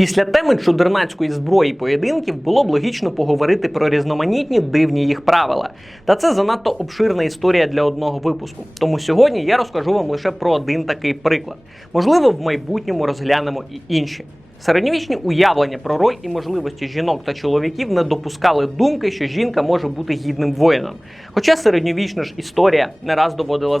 Після теми чудернацької зброї поєдинків було б логічно поговорити про різноманітні дивні їх правила. Та це занадто обширна історія для одного випуску. Тому сьогодні я розкажу вам лише про один такий приклад. Можливо, в майбутньому розглянемо і інші. Середньовічні уявлення про роль і можливості жінок та чоловіків не допускали думки, що жінка може бути гідним воїном. Хоча середньовічна ж історія не раз доводила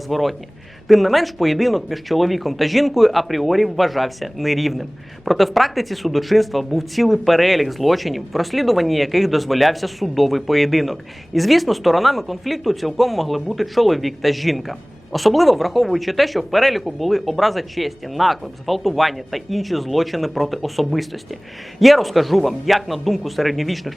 зворотні. Тим не менш, поєдинок між чоловіком та жінкою апріорі вважався нерівним. Проте в практиці судочинства був цілий перелік злочинів, в розслідуванні яких дозволявся судовий поєдинок. І звісно, сторонами конфлікту цілком могли бути чоловік та жінка. Особливо враховуючи те, що в переліку були образа честі, наклеп, зґвалтування та інші злочини проти особистості. Я розкажу вам, як на думку середньовічних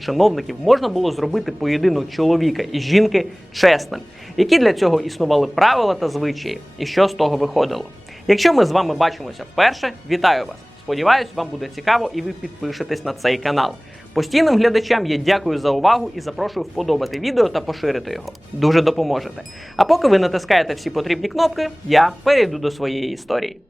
чиновників можна було зробити поєдинок чоловіка і жінки чесним, які для цього існували правила та звичаї, і що з того виходило. Якщо ми з вами бачимося вперше, вітаю вас! Сподіваюсь, вам буде цікаво і ви підпишетесь на цей канал. Постійним глядачам я дякую за увагу і запрошую вподобати відео та поширити його. Дуже допоможете. А поки ви натискаєте всі потрібні кнопки, я перейду до своєї історії.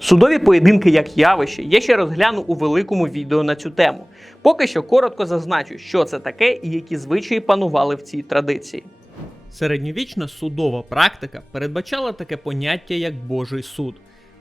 Судові поєдинки як явище я ще розгляну у великому відео на цю тему. Поки що коротко зазначу, що це таке і які звичаї панували в цій традиції. Середньовічна судова практика передбачала таке поняття як Божий суд.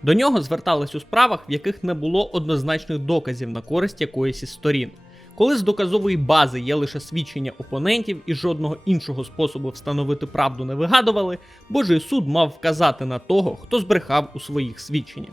До нього звертались у справах, в яких не було однозначних доказів на користь якоїсь із сторін. Коли з доказової бази є лише свідчення опонентів і жодного іншого способу встановити правду не вигадували, Божий суд мав вказати на того, хто збрехав у своїх свідченнях.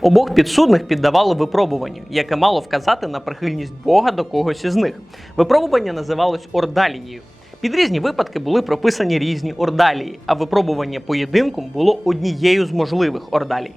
Обох підсудних піддавали випробуванню, яке мало вказати на прихильність Бога до когось із них. Випробування називалось ордалією. Під різні випадки були прописані різні ордалії, а випробування поєдинком було однією з можливих ордалій.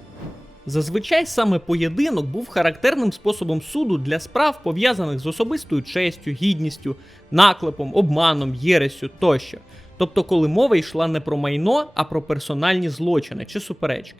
Зазвичай саме поєдинок був характерним способом суду для справ, пов'язаних з особистою честю, гідністю, наклепом, обманом, єресю тощо. Тобто, коли мова йшла не про майно, а про персональні злочини чи суперечки.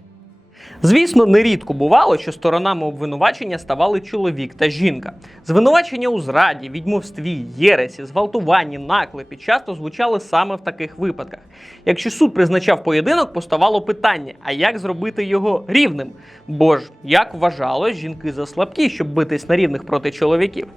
Звісно, нерідко бувало, що сторонами обвинувачення ставали чоловік та жінка. Звинувачення у зраді, відьмовстві, єресі, зґвалтуванні, наклепі часто звучали саме в таких випадках. Якщо суд призначав поєдинок, поставало питання: а як зробити його рівним? Бо ж, як вважалось, жінки заслабкі, щоб битись на рівних проти чоловіків.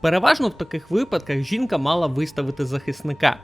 Переважно в таких випадках жінка мала виставити захисника.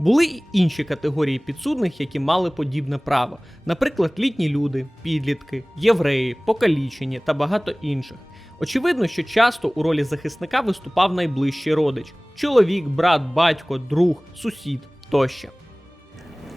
Були й інші категорії підсудних, які мали подібне право, наприклад, літні люди, підлітки, євреї, покалічені та багато інших. Очевидно, що часто у ролі захисника виступав найближчий родич: чоловік, брат, батько, друг, сусід тощо.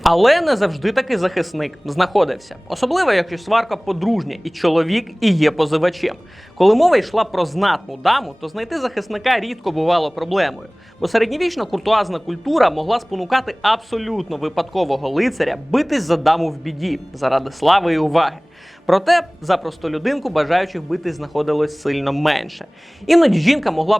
Але не завжди такий захисник знаходився, особливо якщо сварка подружня, і чоловік і є позивачем. Коли мова йшла про знатну даму, то знайти захисника рідко бувало проблемою, бо середньовічна куртуазна культура могла спонукати абсолютно випадкового лицаря битись за даму в біді заради слави і уваги. Проте за простолюдинку бажаючих битись знаходилось сильно менше. Іноді жінка могла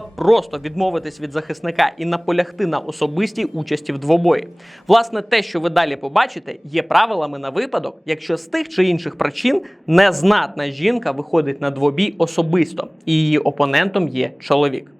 просто відмовитись від захисника і наполягти на особистій участі в двобої. Власне, те, що ви далі побачите, є правилами на випадок, якщо з тих чи інших причин незнатна жінка виходить на двобій особисто, і її опонентом є чоловік.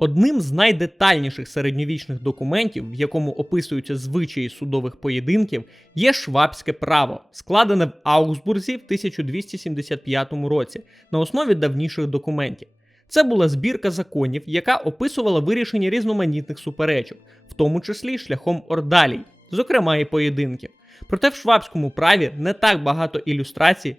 Одним з найдетальніших середньовічних документів, в якому описуються звичаї судових поєдинків, є швабське право, складене в Аугсбурзі в 1275 році на основі давніших документів. Це була збірка законів, яка описувала вирішення різноманітних суперечок, в тому числі шляхом ордалій, зокрема і поєдинків. Проте в швабському праві не так багато ілюстрацій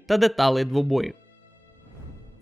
та деталей двобоїв.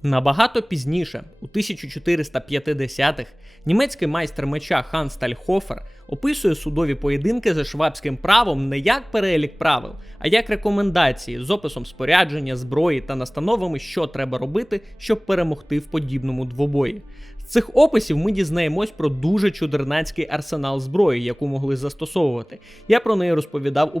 Набагато пізніше, у 1450-х, німецький майстер меча Хан Стальхофер описує судові поєдинки за швабським правом не як перелік правил, а як рекомендації з описом спорядження, зброї та настановами, що треба робити, щоб перемогти в подібному двобої. З цих описів ми дізнаємось про дуже чудернацький арсенал зброї, яку могли застосовувати. Я про неї розповідав у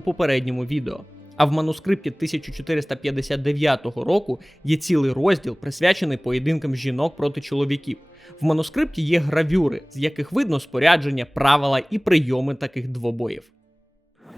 попередньому відео. А в манускрипті 1459 року є цілий розділ, присвячений поєдинкам жінок проти чоловіків. В манускрипті є гравюри, з яких видно спорядження, правила і прийоми таких двобоїв.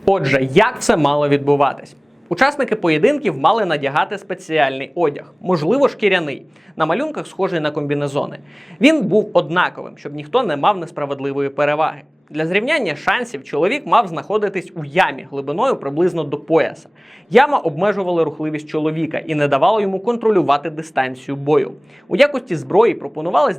Отже, як це мало відбуватись? Учасники поєдинків мали надягати спеціальний одяг, можливо, шкіряний, на малюнках схожий на комбінезони. Він був однаковим, щоб ніхто не мав несправедливої переваги. Для зрівняння шансів чоловік мав знаходитись у ямі глибиною приблизно до пояса. Яма обмежувала рухливість чоловіка і не давала йому контролювати дистанцію бою. У якості зброї пропонувалась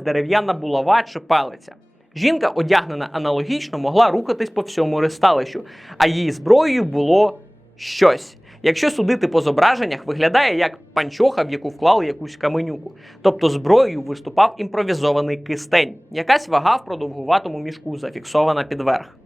дерев'яна булава чи палиця. Жінка, одягнена аналогічно, могла рухатись по всьому ристалищу, а її зброєю було щось. Якщо судити по зображеннях, виглядає як панчоха, в яку вклали якусь каменюку. Тобто зброєю виступав імпровізований кистень, якась вага в продовгуватому мішку, зафіксована під верх.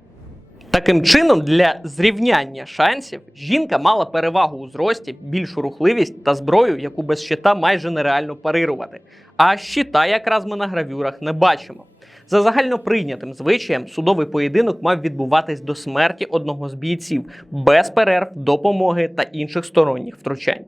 Таким чином, для зрівняння шансів жінка мала перевагу у зрості, більшу рухливість та зброю, яку без щита майже нереально парирувати. А щита якраз ми на гравюрах не бачимо. За загальноприйнятим звичаєм, судовий поєдинок мав відбуватись до смерті одного з бійців без перерв, допомоги та інших сторонніх втручань.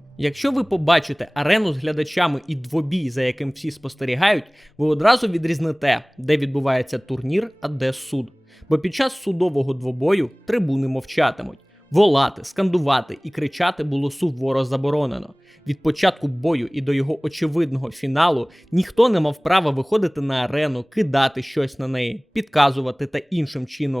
Якщо ви побачите арену з глядачами і двобій, за яким всі спостерігають, ви одразу відрізнете, де відбувається турнір, а де суд. Бо під час судового двобою трибуни мовчатимуть. Волати, скандувати і кричати було суворо заборонено. Від початку бою і до його очевидного фіналу ніхто не мав права виходити на арену, кидати щось на неї, підказувати та іншим чином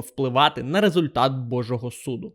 впливати на результат Божого суду.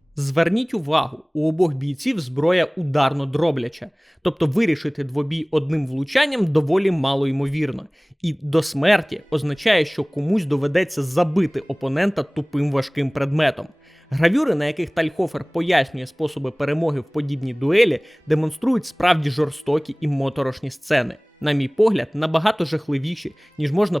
Зверніть увагу, у обох бійців зброя ударно дробляча, тобто вирішити двобій одним влучанням доволі мало ймовірно. І до смерті означає, що комусь доведеться забити опонента тупим важким предметом. Гравюри, на яких Тальхофер пояснює способи перемоги в подібній дуелі, демонструють справді жорстокі і моторошні сцени. На мій погляд, набагато жахливіші, ніж можна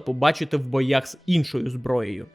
побачити в боях з іншою зброєю.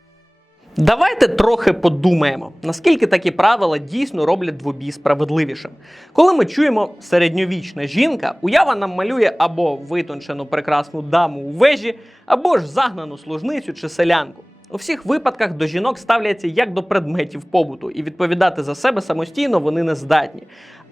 Давайте трохи подумаємо, наскільки такі правила дійсно роблять двобій справедливішим. Коли ми чуємо середньовічна жінка, уява нам малює або витончену прекрасну даму у вежі, або ж загнану служницю чи селянку. У всіх випадках до жінок ставляться як до предметів побуту, і відповідати за себе самостійно вони не здатні.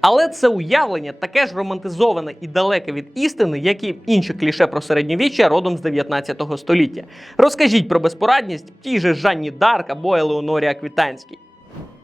Але це уявлення таке ж романтизоване і далеке від істини, як і інші кліше про середньовіччя родом з 19 століття. Розкажіть про безпорадність тій же Жанні Дарк або Елеонорі Аквітанській.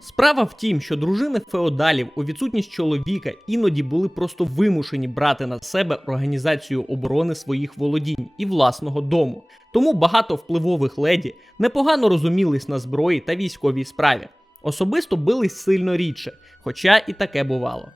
Справа в тім, що дружини феодалів у відсутність чоловіка іноді були просто вимушені брати на себе організацію оборони своїх володінь і власного дому. Тому багато впливових леді непогано розумілись на зброї та військовій справі. Особисто бились сильно рідше, хоча і таке бувало.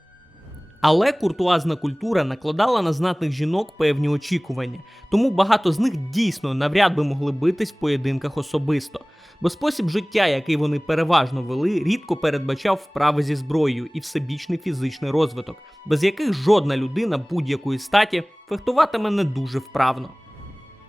Але куртуазна культура накладала на знатних жінок певні очікування, тому багато з них дійсно навряд би могли битись в поєдинках особисто, бо спосіб життя, який вони переважно вели, рідко передбачав вправи зі зброєю і всебічний фізичний розвиток, без яких жодна людина будь-якої статі фехтуватиме не дуже вправно.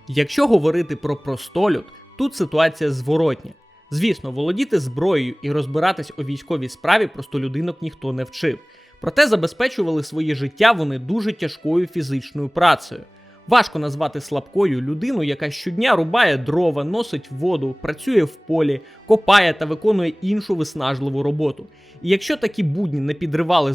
Якщо говорити про простолюд, тут ситуація зворотня. Звісно, володіти зброєю і розбиратись у військовій справі простолюдинок ніхто не вчив. Проте забезпечували своє життя вони дуже тяжкою фізичною працею. Важко назвати слабкою людину, яка щодня рубає дрова, носить воду, працює в полі, копає та виконує іншу виснажливу роботу. І якщо такі будні не підривали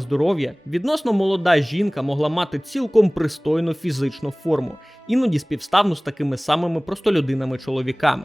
здоров'я, відносно молода жінка могла мати цілком пристойну фізичну форму, іноді співставну з такими самими простолюдинами чоловіками.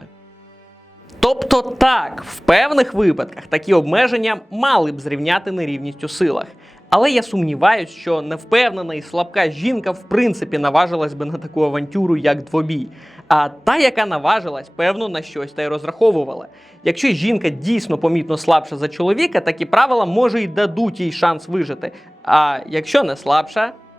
Тобто так, в певних випадках такі обмеження мали б зрівняти нерівність у силах. Але я сумніваюсь, що невпевнена і слабка жінка в принципі наважилась би на таку авантюру, як двобій. А та, яка наважилась, певно, на щось та й розраховувала. Якщо жінка дійсно помітно слабша за чоловіка, такі правила може й дадуть їй шанс вижити. А якщо не слабша,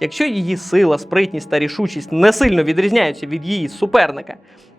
якщо її сила, спритність та рішучість не сильно відрізняються від її суперника,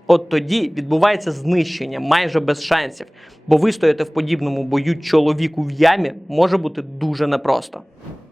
от тоді відбувається знищення майже без шансів, бо вистояти в подібному бою чоловіку в ямі може бути дуже непросто.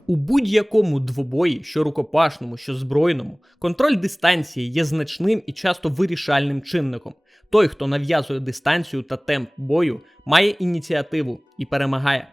У будь-якому двобої, що рукопашному, що збройному, контроль дистанції є значним і часто вирішальним чинником. Той, хто нав'язує дистанцію та темп бою, має ініціативу і перемагає.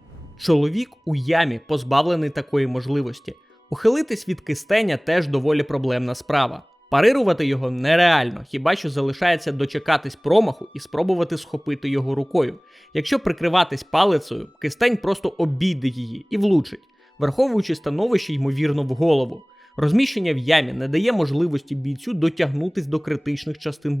Чоловік у ямі позбавлений такої можливості. Ухилитись від кистеня теж доволі проблемна справа. Парирувати його нереально, хіба що залишається дочекатись промаху і спробувати схопити його рукою. Якщо прикриватись палицею, кистень просто обійде її і влучить, враховуючи становище ймовірно в голову. Розміщення в ямі не дає можливості бійцю дотягнутись до критичних частин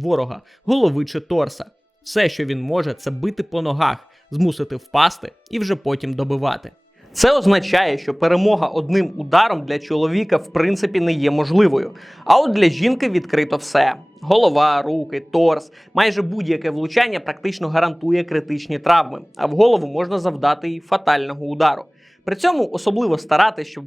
ворога, голови чи торса. Все, що він може, це бити по ногах, змусити впасти і вже потім добивати. Це означає, що перемога одним ударом для чоловіка в принципі не є можливою. А от для жінки відкрито все: голова, руки, торс, майже будь-яке влучання практично гарантує критичні травми, а в голову можна завдати і фатального удару. При цьому особливо старатися, щоб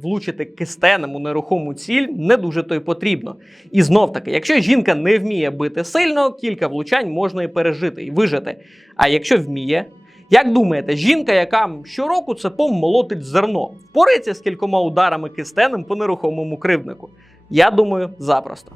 влучити кистенем у нерухому ціль, не дуже то й потрібно. І знов таки, якщо жінка не вміє бити сильно, кілька влучань можна і пережити і вижити. А якщо вміє, як думаєте, жінка, яка щороку цепом молотить зерно, впорається з кількома ударами кистенем по нерухомому кривднику? Я думаю, запросто.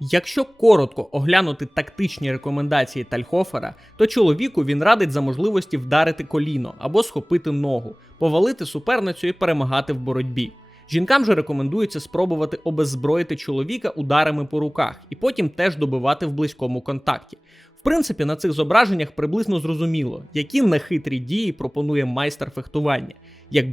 Якщо коротко оглянути тактичні рекомендації Тальхофера, то чоловіку він радить за можливості вдарити коліно або схопити ногу, повалити суперницю і перемагати в боротьбі. Жінкам же рекомендується спробувати обеззброїти чоловіка ударами по руках і потім теж добивати в близькому контакті. Принципі, на цих зображеннях приблизно зрозуміло, які нехитрі дії пропонує майстер фехтування. Як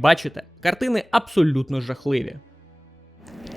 бачите, картини абсолютно жахливі.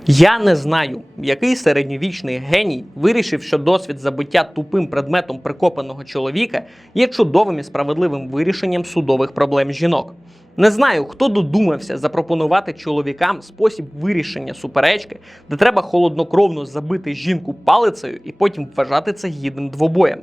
Я не знаю, який середньовічний геній вирішив, що досвід забиття тупим предметом прикопаного чоловіка є чудовим і справедливим вирішенням судових проблем жінок. Не знаю, хто додумався запропонувати чоловікам спосіб вирішення суперечки, де треба холоднокровно забити жінку палицею і потім вважати це гідним двобоєм.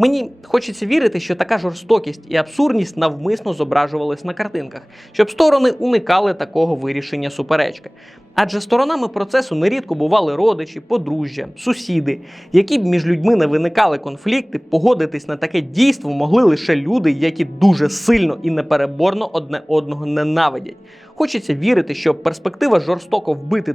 Мені хочеться вірити, що така жорстокість і абсурдність навмисно зображувались на картинках, щоб сторони уникали такого вирішення суперечки. Адже сторонами процесу нерідко бували родичі, подружжя, сусіди, які б між людьми не виникали конфлікти, погодитись на таке дійство могли лише люди, які дуже сильно і непереборно одне одного ненавидять. Хочеться вірити, що перспектива жорстоко вбити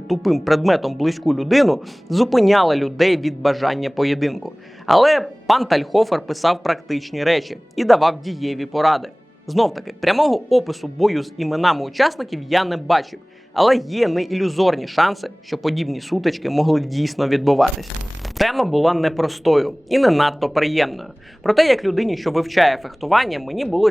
тупим предметом близьку людину зупиняла людей від бажання поєдинку. Але пан Тальхофер писав практичні речі і давав дієві поради. Знов таки, прямого опису бою з іменами учасників я не бачив, але є неілюзорні шанси, що подібні сутички могли дійсно відбуватись. Тема була непростою і не надто приємною. Проте, як людині, що вивчає фехтування, мені було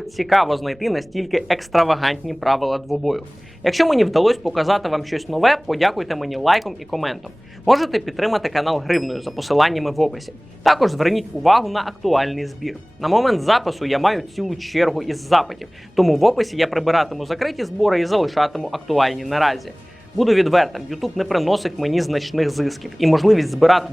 цікаво знайти настільки екстравагантні правила двобою. Якщо мені вдалося показати вам щось нове, подякуйте мені лайком і коментом. Можете підтримати канал гривною за посиланнями в описі. Також зверніть увагу на актуальний збір. На момент запису я маю цілу чергу із запитів, тому в описі я прибиратиму закриті збори і залишатиму актуальні наразі. Буду відвертим, YouTube не приносить мені значних зисків, і можливість збирати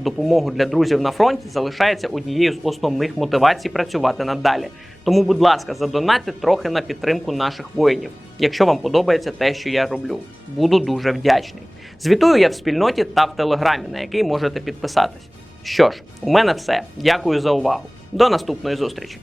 допомогу для друзів на фронті залишається однією з основних мотивацій працювати надалі. Тому, будь ласка, задонатьте трохи на підтримку наших воїнів, якщо вам подобається те, що я роблю. Буду дуже вдячний. Звітую я в спільноті та в телеграмі, на який можете підписатись. Що ж, у мене все. Дякую за увагу. До наступної зустрічі.